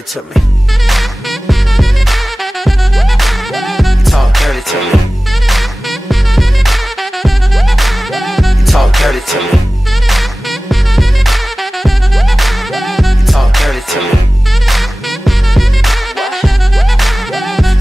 dirty to me. You talk dirty to me. You talk dirty to me. You talk dirty to me.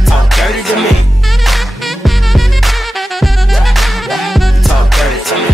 Talk dirty to me. You talk dirty to me.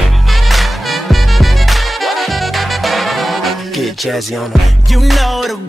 Get jazzy on. You know the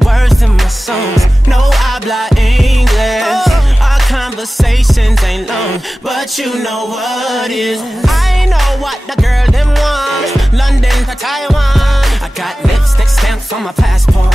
songs. No, I habla English. Oh. Our conversations ain't long, but you know what is. I know what the girl them want. London to Taiwan. I got lipstick stamps on my passport.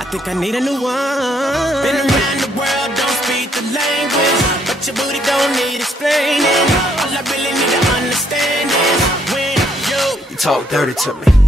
I think I need a new one. Been around the world, don't speak the language. But your booty don't need explaining. All I really need to understand is when you, you talk dirty to me.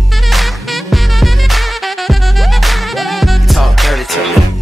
to me.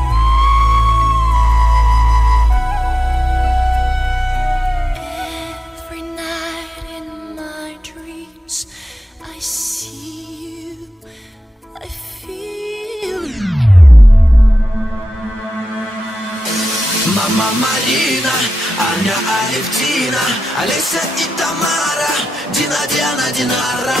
Мама Марина, Аня Алевтина, Олеся и Тамара, Дина, Диана, Динара,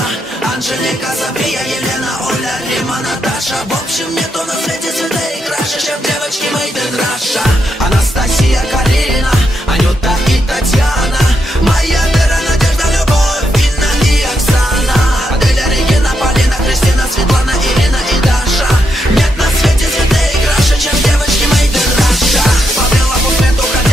Анжелика, София, Елена, Оля, Рима, Наташа. В общем, нету на свете святей краше, чем девочки Мейден Раша. Она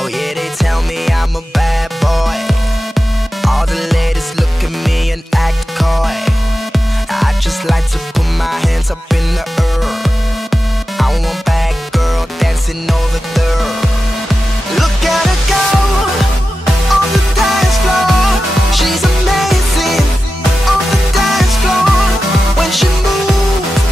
out, yeah.